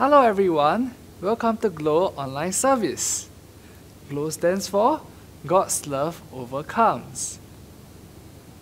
Hello everyone, welcome to GLO Online Service. GLO stands for God's Love Overcomes.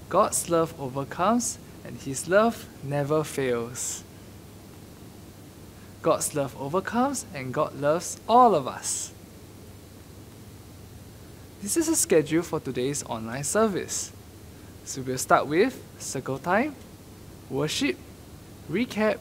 God's love overcomes and His love never fails. God's love overcomes and God loves all of us. This is a schedule for today's online service. So we'll start with circle time, worship, recap,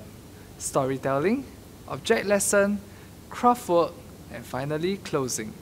storytelling, object lesson, craft work, and finally closing.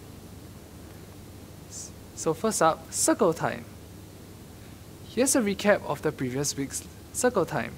So first up, circle time. Here's a recap of the previous week's circle time.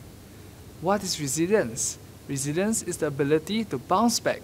What is resilience? Resilience is the ability to bounce back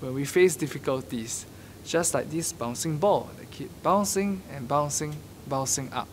when we face difficulties, just like this bouncing ball that keep bouncing and bouncing, bouncing up.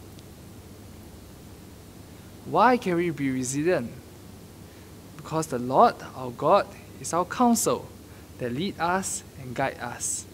Why can we be resilient? Because the Lord, our God, is our counsel that lead us and guide us.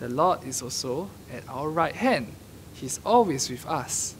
The Lord is also at our right hand. He's always with us.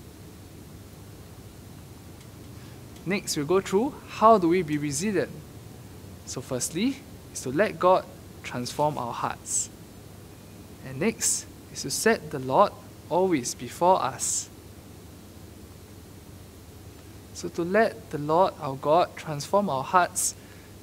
Next, we'll go through how do we be resilient. So firstly, is to let God transform our hearts. And next is to set the Lord always before us. So to let the Lord our God transform our hearts,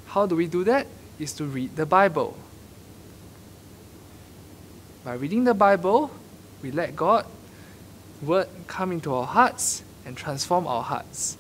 how do we do that? Is to read the Bible. By reading the Bible, we let God word come into our hearts and transform our hearts.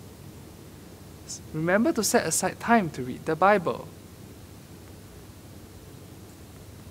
Remember to set aside time to read the Bible.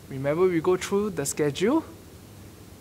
Remember we go through the schedule?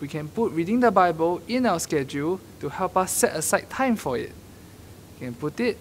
We can put reading the Bible in our schedule to help us set aside time for it. You can put it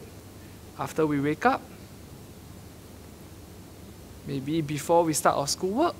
after we wake up, maybe before we start our schoolwork,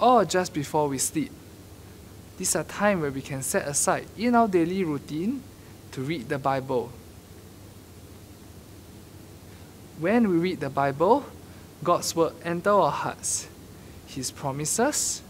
or just before we sleep. These are times where we can set aside in our daily routine to read the Bible. When we read the Bible, God's word enter our hearts. His promises,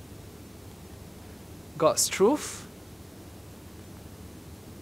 God's truth,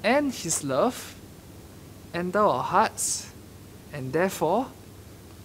and His love enter our hearts, and therefore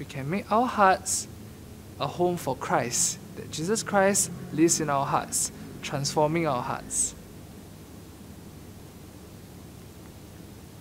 we can make our hearts a home for Christ. That Jesus Christ lives in our hearts, transforming our hearts.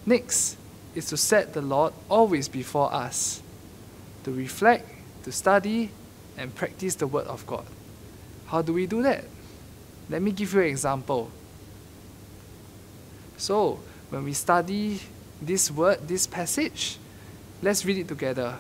Next is to set the Lord always before us, to reflect, to study, and practice the Word of God. How do we do that? Let me give you an example. So, when we study this word, this passage, let's read it together.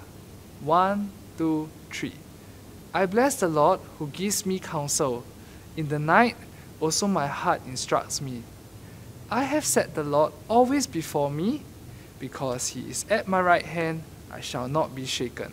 One, two, three. I bless the Lord who gives me counsel. In the night, also my heart instructs me. I have set the Lord always before me, because he is at my right hand, I shall not be shaken.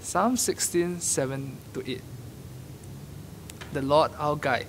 Psalm 16, 7 to 8. The Lord our guide.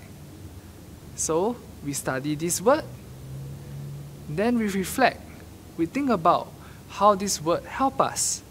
So, we study this word. Then we reflect. We think about how this word help us.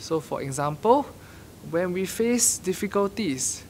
So, for example, when we face difficulties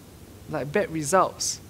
like bad results,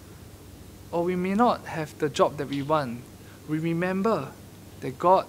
or we may not have the job that we want, we remember that God,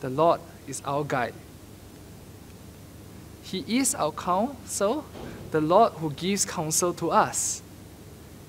the Lord, is our guide. He is our counsel, the Lord who gives counsel to us,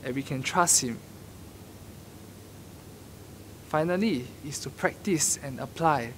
and we can trust Him. Finally, is to practice and apply.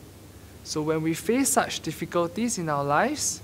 So when we face such difficulties in our lives,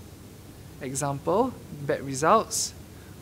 example, bad results,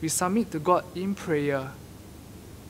we submit to God in prayer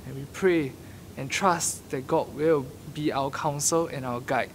and we pray and trust that God will be our counsel and our guide.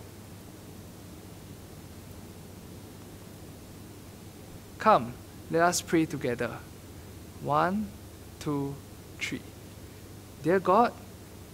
Come, let us pray together. One, two, three. Dear God,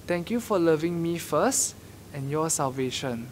thank you for loving me first and your salvation.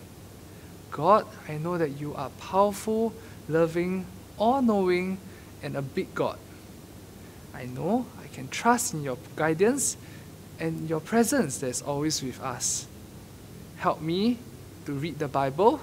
God, I know that you are powerful, loving, all knowing, and a big God. I know I can trust in your guidance and your presence that's always with us. Help me to read the Bible,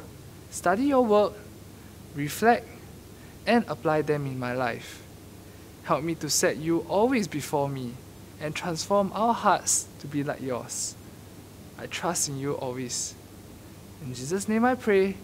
study your work, reflect, and apply them in my life. Help me to set you always before me and transform our hearts to be like yours. I trust in you always. In Jesus' name I pray.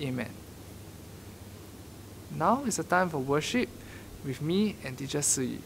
Amen. Now is the time for worship. with me and teacher Sui.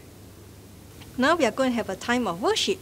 Now we are going to have a time of worship.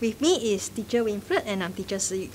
With me is teacher Winfred and I'm teacher Sui.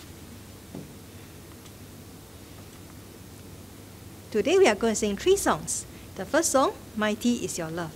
Today we are going to sing three songs. The first song, Mighty is Your Love.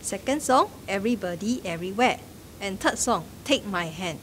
Second song, Everybody Everywhere. And third song, Take My Hand.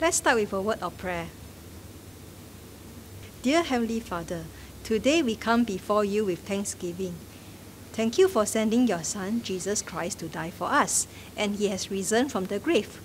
Let's start with a word of prayer. Dear Heavenly Father, today we come before you with thanksgiving. Thank you for sending your Son, Jesus Christ, to die for us, and he has risen from the grave.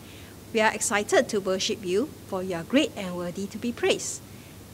We are excited to worship you, for you are great and worthy to be praised.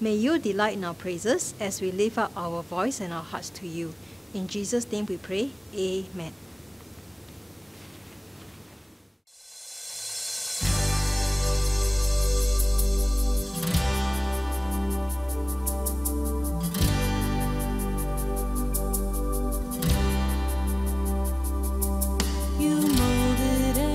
May you delight in our praises as we lift up our voice and our hearts to you. In Jesus' name we pray. Amen.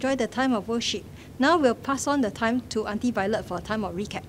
Enjoyed the time of worship. Now we'll pass on the time to Auntie Violet for a time of recap.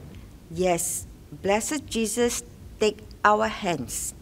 Yes, blessed Jesus, take our hands.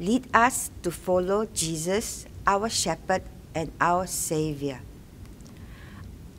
Lead us to follow Jesus, our shepherd and our Savior.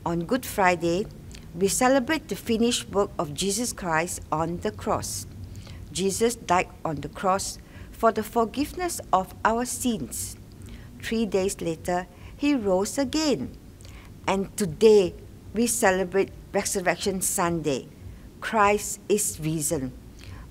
On Good Friday, we celebrate the finished work of Jesus Christ on the cross. Jesus died on the cross for the forgiveness of our sins. Three days later, he rose again. And today, we celebrate Resurrection Sunday. Christ is risen.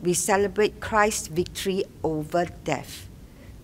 We celebrate Christ's victory over death.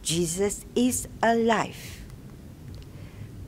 Jesus is alive.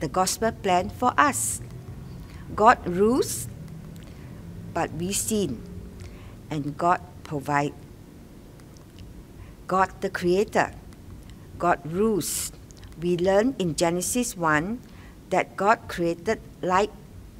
The gospel plan for us. God rules, but we sin, and God provide. God the creator. God rules. We learn in Genesis 1 that God created light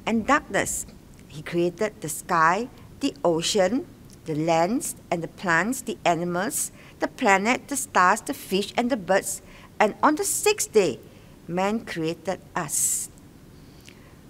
and darkness. He created the sky, the ocean, the lands and the plants, the animals, the planet, the stars, the fish, and the birds. And on the sixth day, man created us.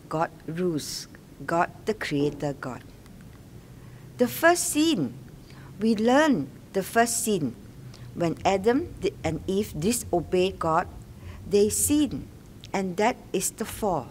God rules. God, the Creator God. The first sin, we learn the first sin. When Adam and Eve disobeyed God, they sinned, and that is the fall.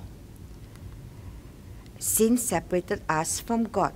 Sin separated us from God.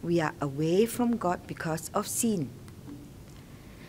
We are away from God because of sin.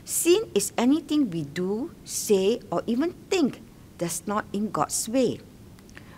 Sin is anything we do, say, or even think that's not in God's way.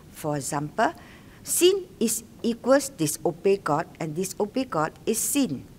For example, sin is equals disobey God, and disobey God is sin.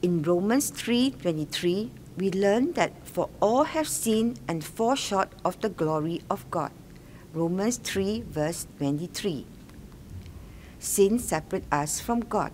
In Romans 3:23, we learn that for all have sinned and fall short of the glory of God. Romans 3 verse 23. Sin separates us from God.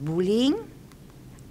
Bullying,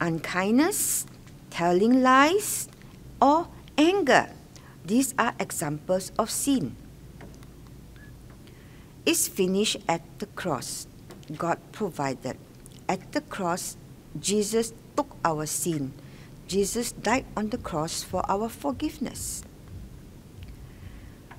unkindness, telling lies, or anger. These are examples of sin. It's finished at the cross. God provided. At the cross, Jesus took our sin. Jesus died on the cross for our forgiveness.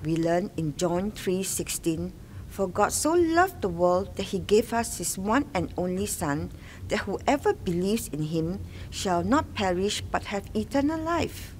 We learn in John 3:16, for God so loved the world that he gave us his one and only son that whoever believes in him shall not perish but have eternal life.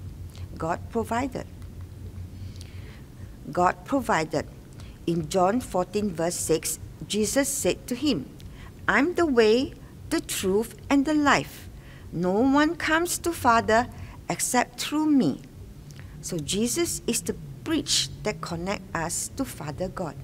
God provided. God provided. In John 14, verse 6, Jesus said to him, I'm the way, the truth, and the life. No one comes to Father except through me. So Jesus is the bridge that connects us to Father God.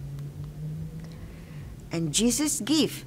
And Jesus give.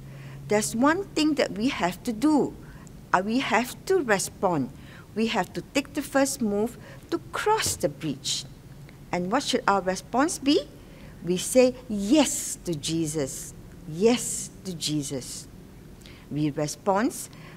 There's one thing that we have to do. Uh, we have to respond. We have to take the first move to cross the bridge. And what should our response be? We say yes to Jesus. Yes to Jesus. We respond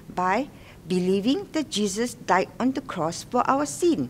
by believing that Jesus died on the cross for our sin.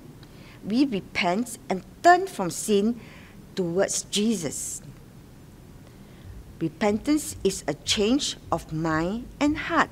We repent and turn from sin towards Jesus. Repentance is a change of mind and heart.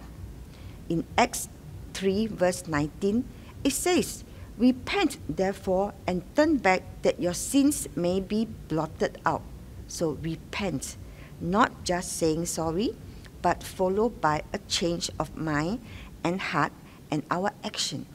In Acts 3, verse 19, it says, Repent, therefore, and turn back that your sins may be blotted out. So repent, not just saying sorry, but followed by a change of mind and heart and our action.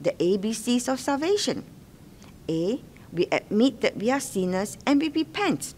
The ABCs of salvation. A. We admit that we are sinners and we repent.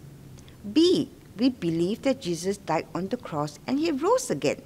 B. We believe that Jesus died on the cross and he rose again.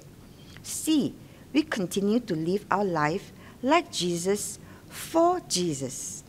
C. We continue to live our life like Jesus for Jesus.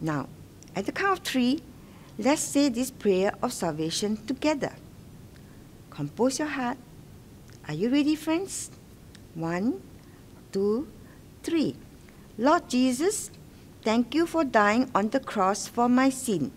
Now, at the count of three, let's say this prayer of salvation together. Compose your heart. Are you ready, friends? One, two, three. Lord Jesus, thank you for dying on the cross for my sin.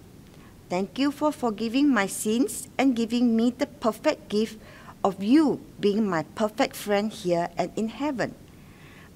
Thank you for forgiving my sins and giving me the perfect gift of you being my perfect friend here and in heaven.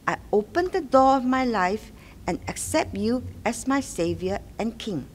I open the door of my life and accept you as my Savior and King.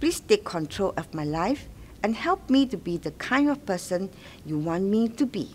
Please take control of my life and help me to be the kind of person you want me to be.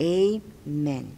Amen.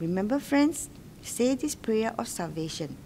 Remember, friends, say this prayer of salvation.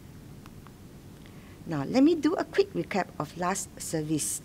Now, let me do a quick recap of last service.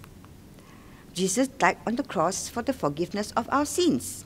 Jesus died on the cross for the forgiveness of our sins.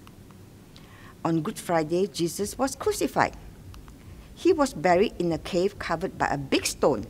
On Good Friday, Jesus was crucified. He was buried in a cave covered by a big stone.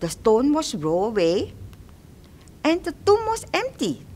The stone was rolled away and the tomb was empty.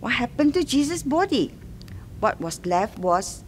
What happened to Jesus' body? What was left was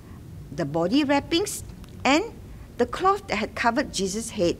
the body wrappings and the cloth that had covered Jesus' head.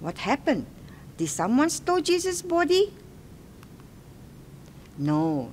What happened? Did someone stole Jesus' body? No,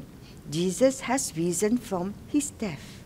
Jesus has risen from his death.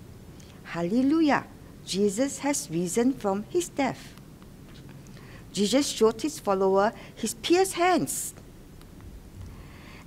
Hallelujah! Jesus has risen from his death. Jesus showed his follower his pierced hands.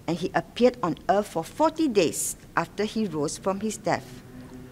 And he appeared on earth for 40 days after he rose from his death.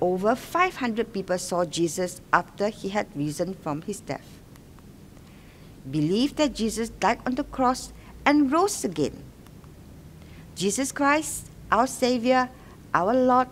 Over 500 people saw Jesus after he had risen from his death. Believe that Jesus died on the cross and rose again. Jesus Christ, our Savior, our Lord,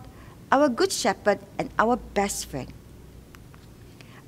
our Good Shepherd, and our best friend.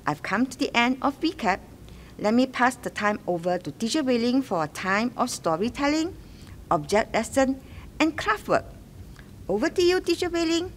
I've come to the end of recap. Let me pass the time over to Teacher Wailing for a time of storytelling, object lesson, and craft work. Over to you, Teacher Wailing.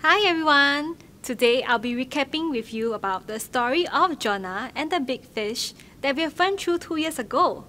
Hi everyone! Today I'll be recapping with you about the story of Jonah and the big fish that we have went through two years ago.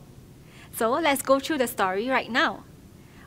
So let's go through the story right now.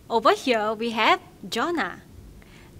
Over here we have Jonah.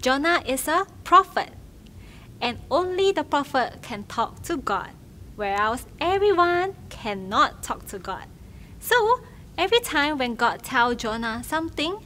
Jonah is a prophet, and only the prophet can talk to God, whereas everyone cannot talk to God. So every time when God tells Jonah something,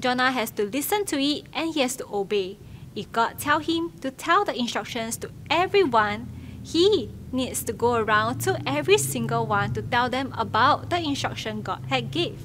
Jonah has to listen to it and he has to obey if God tell him to tell the instructions to everyone, he needs to go around to every single one to tell them about the instruction God had gave.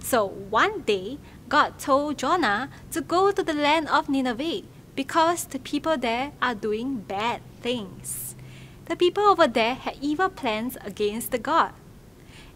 So one day, God told Jonah to go to the land of Nineveh because the people there are doing bad things. The people over there had evil plans against the God.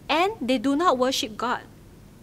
And they do not worship God.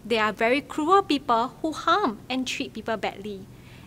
They are very cruel people who harm and treat people badly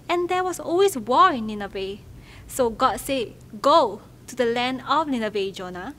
and there was always war in Nineveh. So God said, Go to the land of Nineveh, Jonah.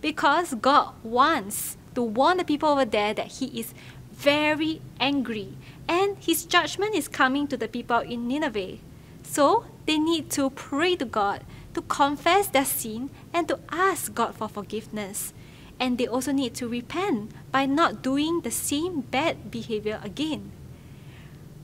Because God wants to warn the people over there that He is very angry and His judgment is coming to the people in Nineveh. So they need to pray to God, to confess their sin, and to ask God for forgiveness. And they also need to repent by not doing the same bad behavior again.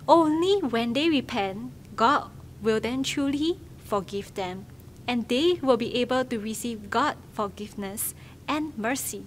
Only when they repent, God will then truly forgive them, and they will be able to receive God's forgiveness and mercy.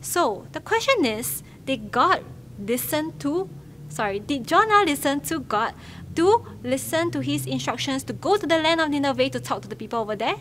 So the question is, did God listen to, sorry, did Jonah listen to God to listen to his instructions to go to the land of Nineveh to talk to the people over there?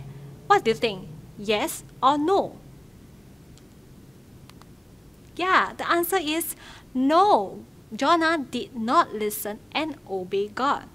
What do you think? Yes or no? Yeah, the answer is no. Jonah did not listen and obey God.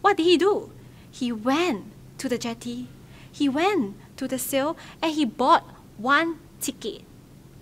What did he do? He went to the jetty, he went to the sail, and he bought one ticket.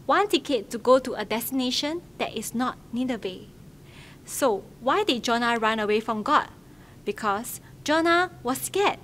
One ticket to go to a destination that is not Nineveh. So, why did Jonah run away from God? Because Jonah was scared.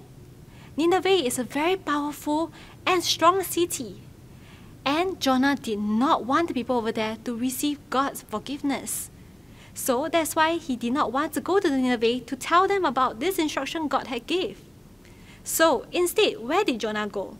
Nineveh is a very powerful and strong city. And Jonah did not want the people over there to receive God's forgiveness. So that's why he did not want to go to the Nineveh to tell them about this instruction God had gave. So instead, where did Jonah go?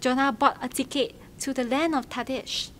Jonah bought a ticket to the land of Tarshish.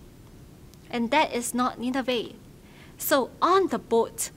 And that is not Nineveh. So on the boat,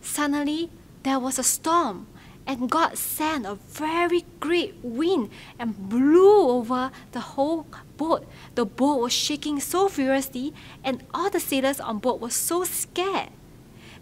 suddenly there was a storm and God sent a very great wind and blew over the whole boat. The boat was shaking so furiously, and all the sailors on board were so scared.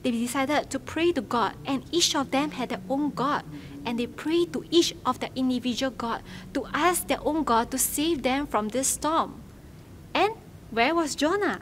They decided to pray to God, and each of them had their own God. And they prayed to each of their individual God to ask their own God to save them from this storm. And where was Jonah?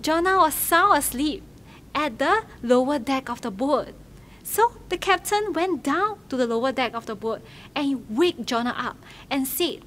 Jonah was sound asleep at the lower deck of the boat. So the captain went down to the lower deck of the boat and he waked Jonah up and said,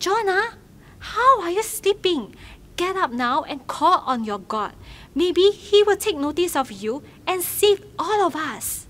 Jonah, how are you sleeping? Get up now and call on your God. Maybe he will take notice of you and save all of us.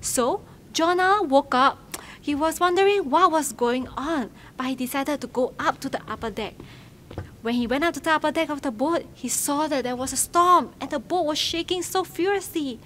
So Jonah woke up, He was wondering what was going on, but he decided to go up to the upper deck. When he went up to the upper deck of the boat, he saw that there was a storm and the boat was shaking so furiously.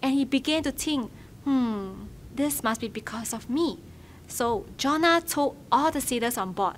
And he began to think, hmm, this must be because of me. So Jonah told all the sailors on board,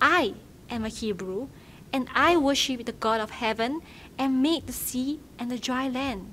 I am a Hebrew, and I worship the God of heaven and made the sea and the dry land.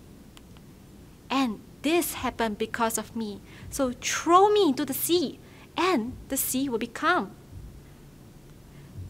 And this happened because of me. So throw me into the sea, and the sea will be calm.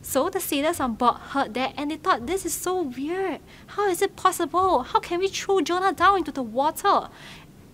So the sailors on board heard that and they thought, this is so weird. How is it possible? How can we throw Jonah down into the water?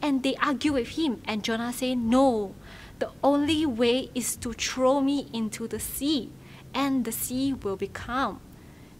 And they argue with him, and Jonah said, No, the only way is to throw me into the sea, and the sea will be calm,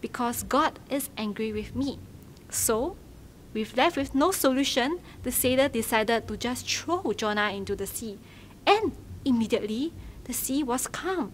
because God is angry with me. So, with left with no solution, the sailor decided to just throw Jonah into the sea, and immediately the sea was calm.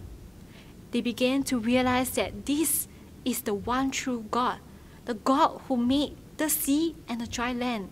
They began to realize that this is the one true God, the God who made the sea and the dry land,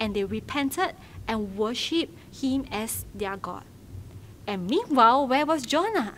and they repented and worshipped him as their God. And meanwhile, where was Jonah?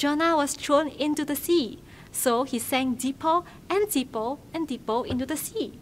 Jonah was thrown into the sea, so he sank deeper and deeper and deeper into the sea.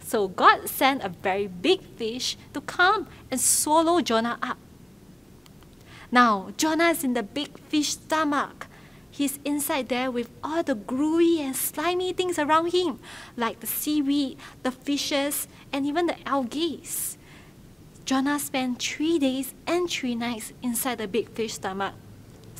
So God sent a very big fish to come and swallow Jonah up. Now, Jonah is in the big fish stomach. He's inside there with all the gooey and slimy things around him, like the seaweed, the fishes, and even the algae. Jonah spent three days and three nights inside the big fish stomach.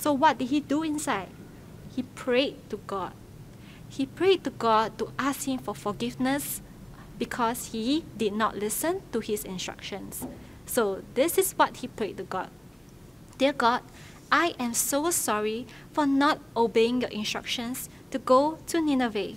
So, what did he do inside? He prayed to God. He prayed to God to ask him for forgiveness because he did not listen to his instructions. So, this is what he prayed to God Dear God, I am so sorry for not obeying your instructions to go to Nineveh.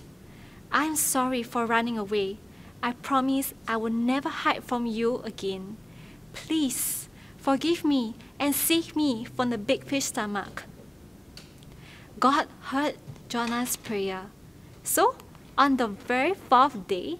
I am sorry for running away. I promise I will never hide from you again. Please forgive me and save me from the big fish stomach. God heard Jonah's prayer. So, on the very fourth day,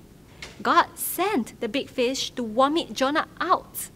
God sent the big fish to vomit Jonah out.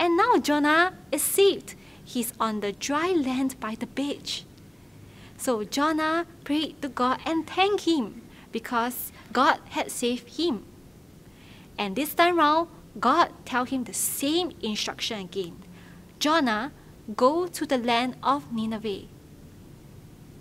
And now Jonah is saved. He's on the dry land by the beach. So Jonah prayed to God and thanked him because God had saved him. And this time round, God tell him the same instruction again. Jonah, go to the land of Nineveh.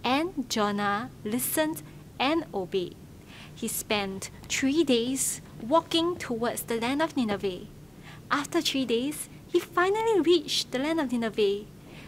And Jonah listened and obeyed. He spent three days walking towards the land of Nineveh. After three days, he finally reached the land of Nineveh.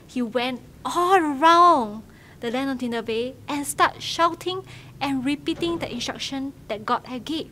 He went all around the land of Nineveh and started shouting and repeating the instruction that God had gave.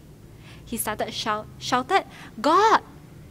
He started shout, shouted, God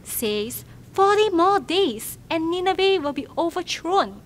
says, 40 more days and Nineveh will be overthrown.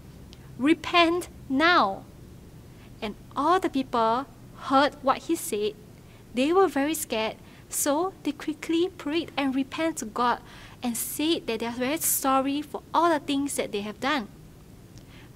Repent now. And all the people heard what he said. They were very scared, so they quickly prayed and repented to God and said that they are very sorry for all the things that they have done.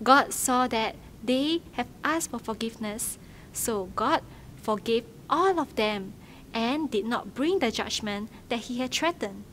God saw that they have asked for forgiveness, so God forgave all of them and did not bring the judgment that he had threatened.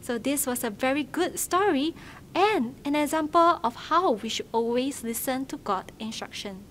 So, this was a very good story and an example of how we should always listen to God's instruction.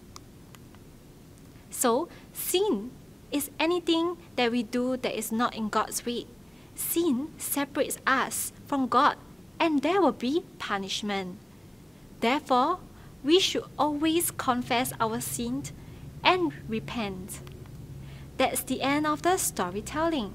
So, sin is anything that we do that is not in God's way. Sin separates us from God, and there will be punishment. Therefore, we should always confess our sins and repent. That's the end of the storytelling.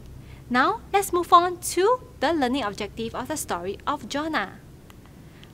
Now, let's move on to the learning objective of the story of Jonah.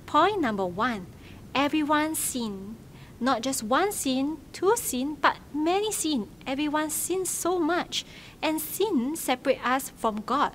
Point number one everyone sin. Not just one sin, two sin, but many sin. Everyone sins so much, and sin separate us from God.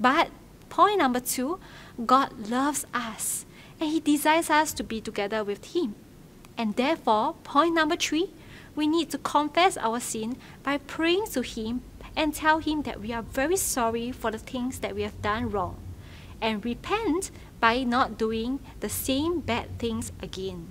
But point number two, God loves us, and He desires us to be together with Him. And therefore, point number three, we need to confess our sin by praying to Him and tell Him that we are very sorry for the things that we have done wrong, and repent by not doing the same bad things again.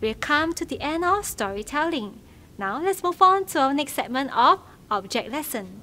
We've come to the end of storytelling. Now let's move on to our next segment of Object Lesson.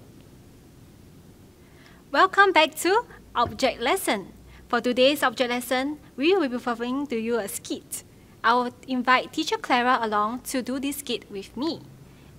Welcome back to Object Lesson. For today's object lesson, we will be performing to you a skit. I will invite teacher Clara along to do this skit with me.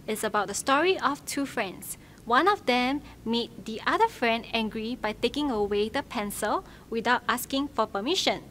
It's about the story of two friends. One of them made the other friend angry by taking away the pencil without asking for permission.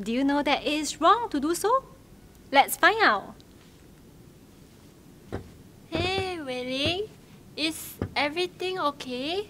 Do you know that it is wrong to do so? Let's find out. Hey, Willie, is everything okay?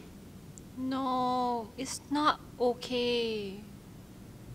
No, it's not okay.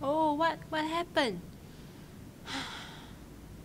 Oh, what what happened?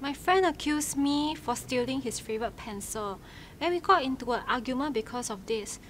My friend accused me for stealing his favorite pencil, and we got into an argument because of this.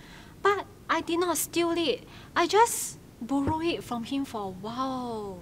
But I did not steal it. I just borrowed it from him for a while.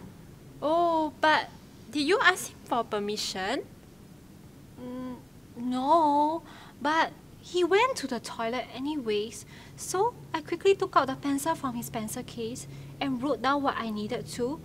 Oh, but did you ask him for permission? Mm, no, but he went to the toilet anyways. So I quickly took out the pencil from his pencil case and wrote down what I needed to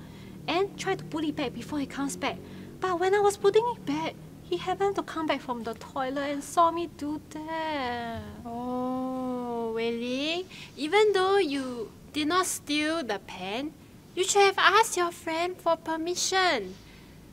and tried to put it back before he comes back. But when I was putting it back, he happened to come back from the toilet and saw me do that. Oh, really? even though you did not steal the pen, you should have asked your friend for permission.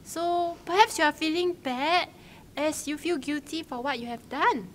So perhaps you are feeling bad as you feel guilty for what you have done.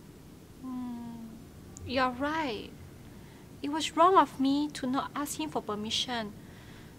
Hmm, you're right. It was wrong of me to not ask him for permission.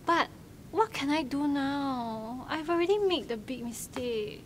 But what can I do now? I've already made the big mistake.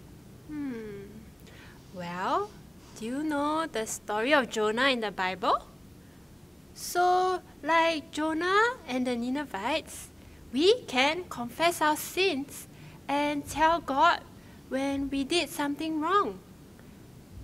Hmm. Well, do you know the story of Jonah in the Bible? So, like Jonah and the Ninevites, we can confess our sins and tell God when we did something wrong.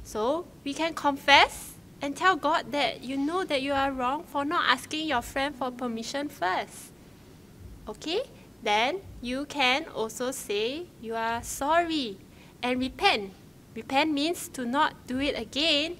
So, we can confess and tell God that you know that you are wrong for not asking your friend for permission first. Okay? Then you can also say you are sorry and repent. Repent means to not do it again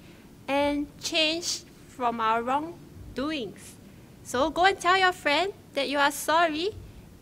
and change from our wrongdoings. So go and tell your friend that you are sorry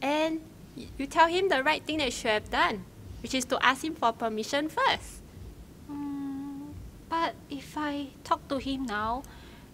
and you tell him the right thing that you should have done, which is to ask him for permission first. Hmm, but if I talk to him now,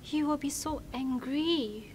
he will be so angry.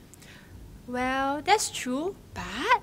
Well, that's true, but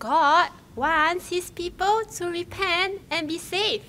God wants his people to repent and be saved.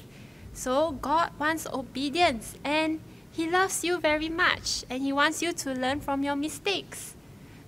So God wants obedience and he loves you very much and he wants you to learn from your mistakes.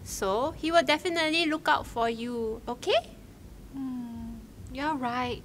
So he will definitely look out for you, okay? Hmm, you're right.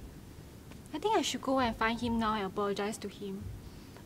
I think I should go and find him now and apologize to him.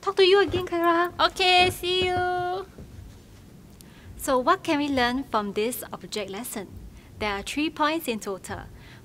Talk to you again, Clara. Okay, see you. So, what can we learn from this object lesson? There are three points in total.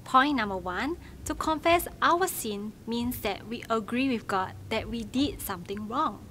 Point number one to confess our sin means that we agree with God that we did something wrong.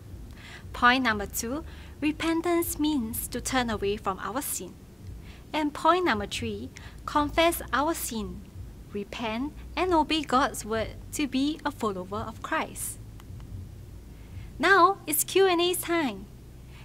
Point number two repentance means to turn away from our sin. And point number three confess our sin, repent, and obey God's word to be a follower of Christ. Now it's Q&A time.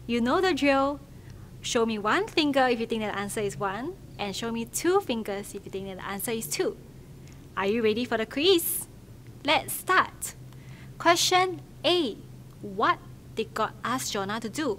You know the drill. Show me one finger if you think that the answer is one, and show me two fingers if you think that the answer is two. Are you ready for the quiz? Let's start. Question A. What did God ask Jonah to do?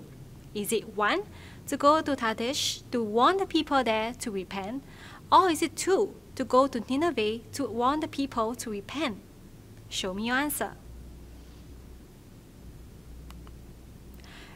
Is it 1. To go to Tarshish to warn the people there to repent? Or is it 2. To go to Nineveh to warn the people to repent? Show me your answer.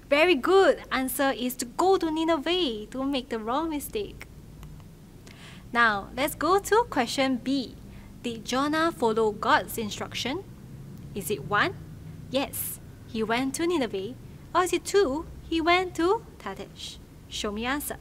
Very good. Answer is to go to Nineveh to make the wrong mistake. Now, let's go to question B. Did Jonah follow God's instruction? Is it 1? Yes, he went to Nineveh. Or is it 2? He went to Tarshish. Show me answer.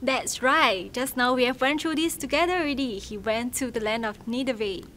That's right. Just now we have went through this together already. He went to the land of Nineveh.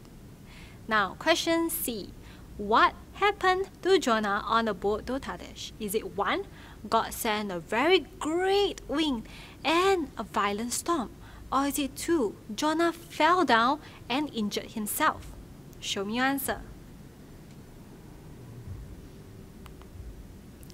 Now, question C. What happened to Jonah on the boat to Tarshish? Is it 1. God sent a very great wind and a violent storm? Or is it 2. Jonah fell down and injured himself? Show me your answer.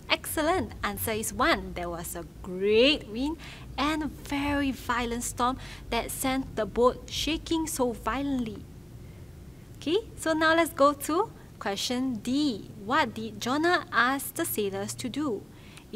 Excellent. Answer is 1. There was a great wind and a very violent storm that sent the boat shaking so violently. Okay, so now let's go to question D. What did Jonah ask the sailors to do?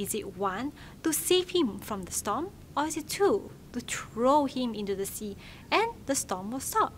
Is it 1. To save him from the storm? Or is it two, to throw him into the sea and the storm will stop?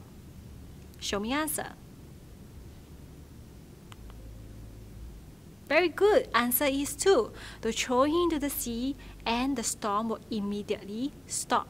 Show me answer. Very good. Answer is two. To throw him into the sea and the storm will immediately stop.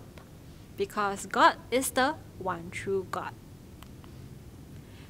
Because God is the one true God.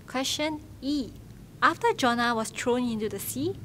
Question E. After Jonah was thrown into the sea,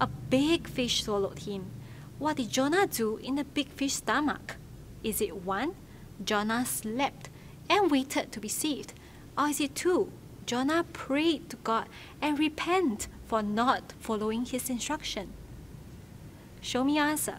a big fish swallowed him. What did Jonah do in the big fish stomach? Is it one, Jonah slept and waited to be saved? Or is it two, Jonah prayed to God and repent for not following his instruction? Show me answer.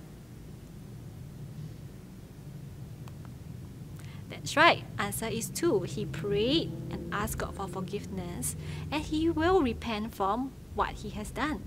That's right. Answer is two. He prayed and asked God for forgiveness, and he will repent from what he has done.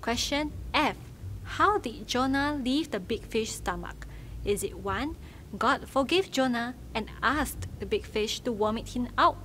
Question F. How did Jonah leave the big fish stomach? Is it one, God forgave Jonah and asked the big fish to vomit him out?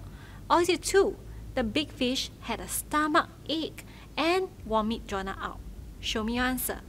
Or is it two, the big fish had a stomach ache and vomit Jonah out? Show me your answer.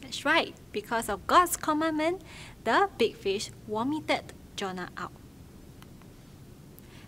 That's right, because of God's commandment, the big fish vomited Jonah out.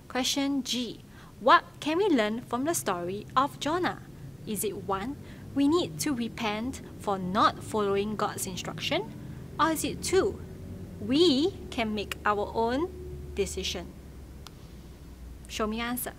Question G. What can we learn from the story of Jonah? Is it one, we need to repent for not following God's instruction? Or is it two, we can make our own decision? Show me answer.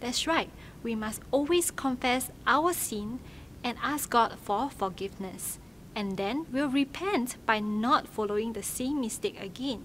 That's right, we must always confess our sin and ask God for forgiveness. And then we'll repent by not following the same mistake again.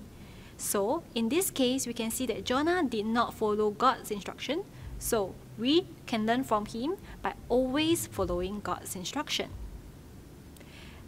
So, in this case, we can see that Jonah did not follow God's instruction. So, we can learn from him by always following God's instruction.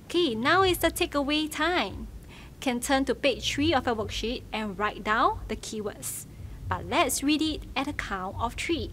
Okay, now is the takeaway time. Can turn to page 3 of your worksheet and write down the keywords. But let's read it at a count of 3.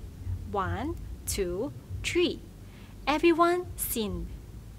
1, 2, 3. Everyone sin.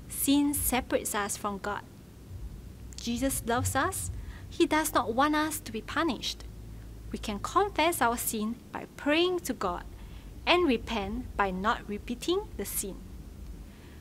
Sin separates us from God. Jesus loves us. He does not want us to be punished. We can confess our sin by praying to God and repent by not repeating the sin.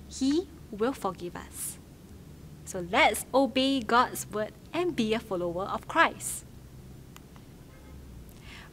He will forgive us. So let's obey God's word and be a follower of Christ.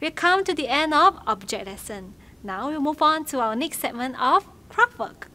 We've come to the end of object lesson. Now we'll move on to our next segment of craftwork.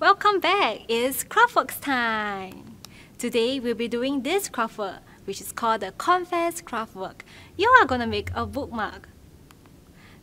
Welcome back, it's Craftworks time! Today we'll be doing this craft work, which is called the Confess Craft Work. You are gonna make a bookmark.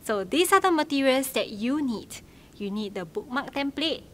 So these are the materials that you need. You need the bookmark template,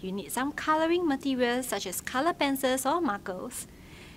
you need some coloring materials such as color pencils or markers.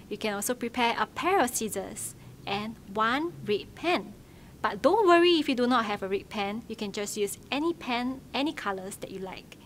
You can also prepare a pair of scissors and one red pen. But don't worry if you do not have a red pen, you can just use any pen, any colors that you like.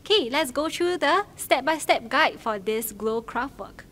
Okay, let's go through the step-by-step -step guide for this GLO craft work.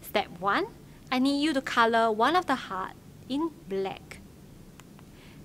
Step 1, I need you to color one of the heart in black.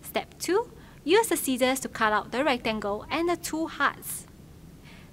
Step 2, use the scissors to cut out the rectangle and the two hearts.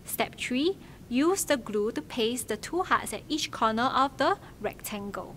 Step 3, use the glue to paste the two hearts at each corner of the rectangle.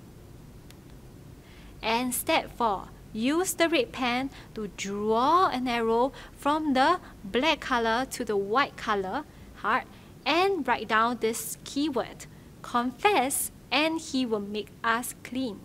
And step 4, use the red pen to draw an arrow from the black color to the white color heart and write down this keyword, confess and he will make us clean.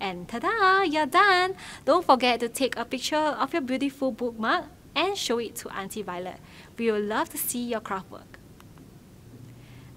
And ta-da, you're done! Don't forget to take a picture of your beautiful bookmark and show it to Auntie Violet. We would love to see your craft work.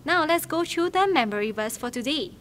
Now let's go through the memory verse for today.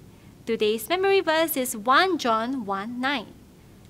Today's memory verse is 1 John 1 9.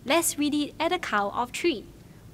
Let's read it at a count of 3.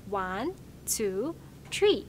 1, 2, 3.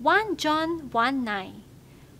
1 John 1 9.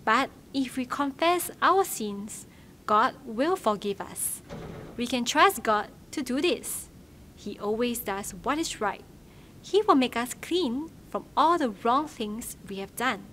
But if we confess our sins, God will forgive us. We can trust God to do this. He always does what is right. He will make us clean from all the wrong things we have done.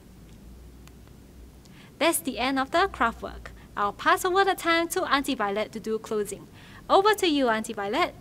That's the end of the craft work. I'll pass over the time to Auntie Violet to do closing. Over to you, Auntie Violet.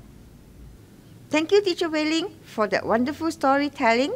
Thank you, Teacher Weiling, for that wonderful storytelling,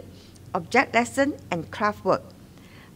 object lesson, and craft work.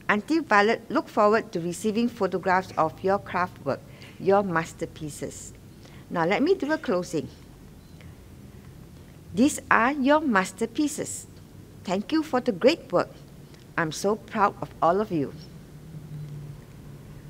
Auntie Violet look forward to receiving photographs of your craft work, your masterpieces. Now let me do a closing. These are your masterpieces. Thank you for the great work. I'm so proud of all of you.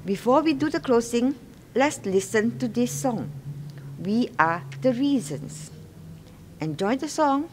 Before we do the closing, let's listen to this song. We are the reasons. Enjoy the song.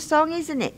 Song, isn't it?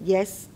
Yes,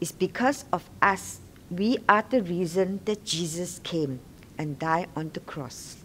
it's because of us. We are the reason that Jesus came and died on the cross.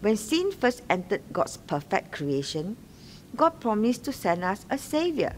When sin first entered God's perfect creation, God promised to send us a Savior,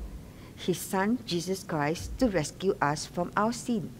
His Son, Jesus Christ, to rescue us from our sin.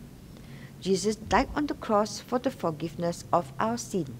Jesus died on the cross for the forgiveness of our sin.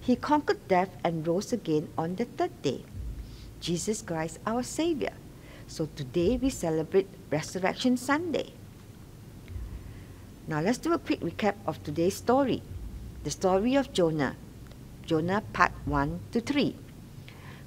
He conquered death and rose again on the third day. Jesus Christ, our Savior. So today we celebrate Resurrection Sunday. Now let's do a quick recap of today's story. The story of Jonah. Jonah part 1 to 3.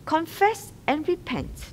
Confess and repent.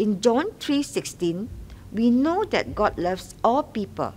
In John 3:16, we know that God loves all people.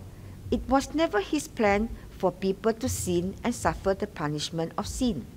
It was never his plan for people to sin and suffer the punishment of sin.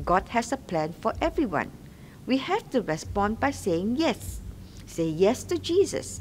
God has a plan for everyone. We have to respond by saying yes. Say yes to Jesus.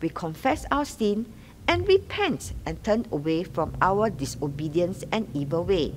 We confess our sin and repent and turn away from our disobedience and evil way.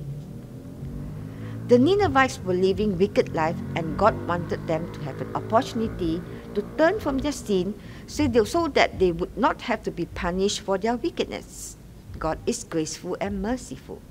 The Ninevites were living wicked life and God wanted them to have an opportunity to turn from their sin so, they, so that they would not have to be punished for their wickedness. God is graceful and merciful.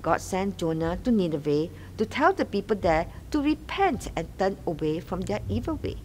God sent Jonah to Nineveh to tell the people there to repent and turn away from their evil way.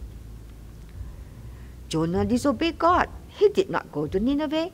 Jonah disobeyed God. He did not go to Nineveh.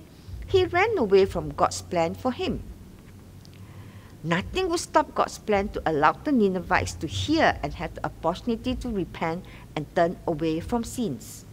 He ran away from God's plan for him. Nothing would stop God's plan to allow the Ninevites to hear and have the opportunity to repent and turn away from sins.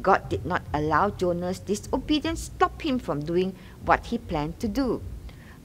God did not allow Jonah's disobedience stop him from doing what he planned to do.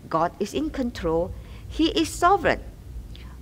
God is in control. He is sovereign.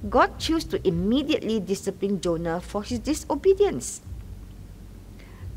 God chose to immediately discipline Jonah for his disobedience.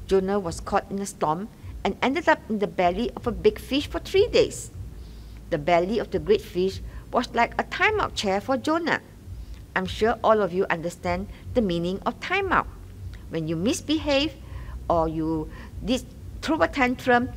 Jonah was caught in a storm and ended up in the belly of a big fish for three days. The belly of the great fish was like a timeout chair for Jonah. I'm sure all of you understand the meaning of timeout. When you misbehave or you throw a tantrum,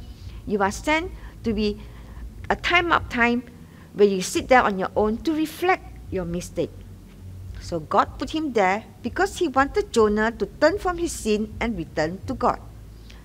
you are sent to be a timeout time where you sit there on your own to reflect your mistake. So God put him there because he wanted Jonah to turn from his sin and return to God.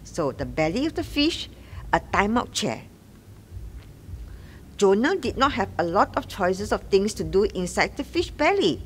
So the belly of the fish, a timeout chair. Jonah did not have a lot of choices of things to do inside the fish belly.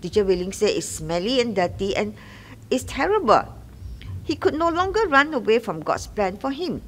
Teacher Weiling said it's smelly and dirty and it's terrible. He could no longer run away from God's plan for him.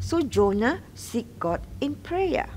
So Jonah seek God in prayer.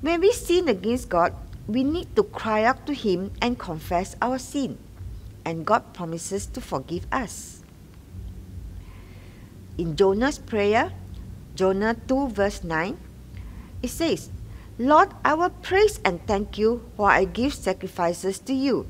When we sin against God, we need to cry out to Him and confess our sin, and God promises to forgive us. In Jonah's prayer, Jonah 2, verse 9, it says, Lord, I will praise and thank you while I give sacrifices to you.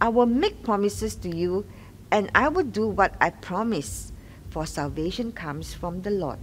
I will make promises to you, and I will do what I promise, for salvation comes from the Lord.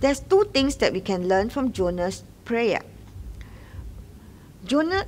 There's two things that we can learn from Jonah's prayer. Jonah,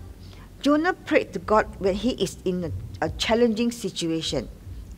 Jonah prayed to God when he is in a, a challenging situation,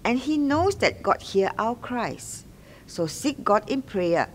and he knows that God hears our cries. So seek God in prayer.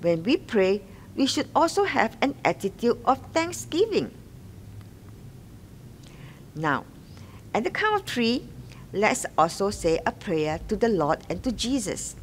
When we pray, we should also have an attitude of thanksgiving. Now, at the count of three, let's also say a prayer to the Lord and to Jesus.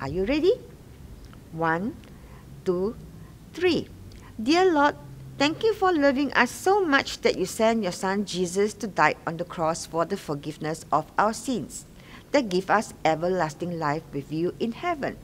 Are you ready? One, two, three. Dear Lord, thank you for loving us so much that you sent your Son Jesus to die on the cross for the forgiveness of our sins, that give us everlasting life with you in heaven.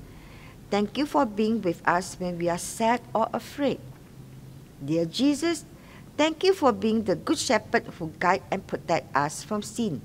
Thank you for being with us when we are sad or afraid. Dear Jesus, thank you for being the good shepherd who guide and protect us from sin.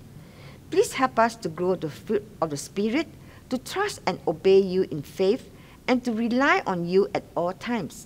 Please help us to grow the fruit of the Spirit, to trust and obey you in faith, and to rely on you at all times.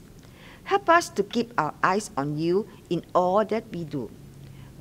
Help us to keep our eyes on you in all that we do.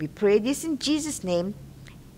We pray this in Jesus' name.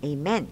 Amen.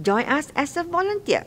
Join us as a volunteer.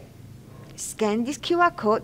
Scan this QR code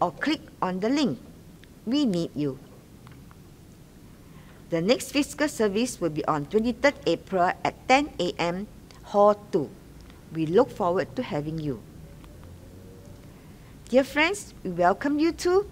or click on the link. We need you. The next fiscal service will be on 23rd April at 10 a.m. Hall 2. We look forward to having you. Dear friends, we welcome you too.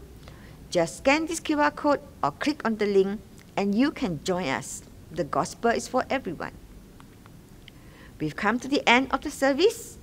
Just scan this QR code or click on the link and you can join us. The gospel is for everyone. We've come to the end of the service.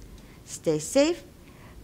Stay safe.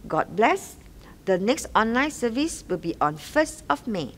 God bless. The next online service will be on 1st of May.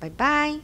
Bye bye.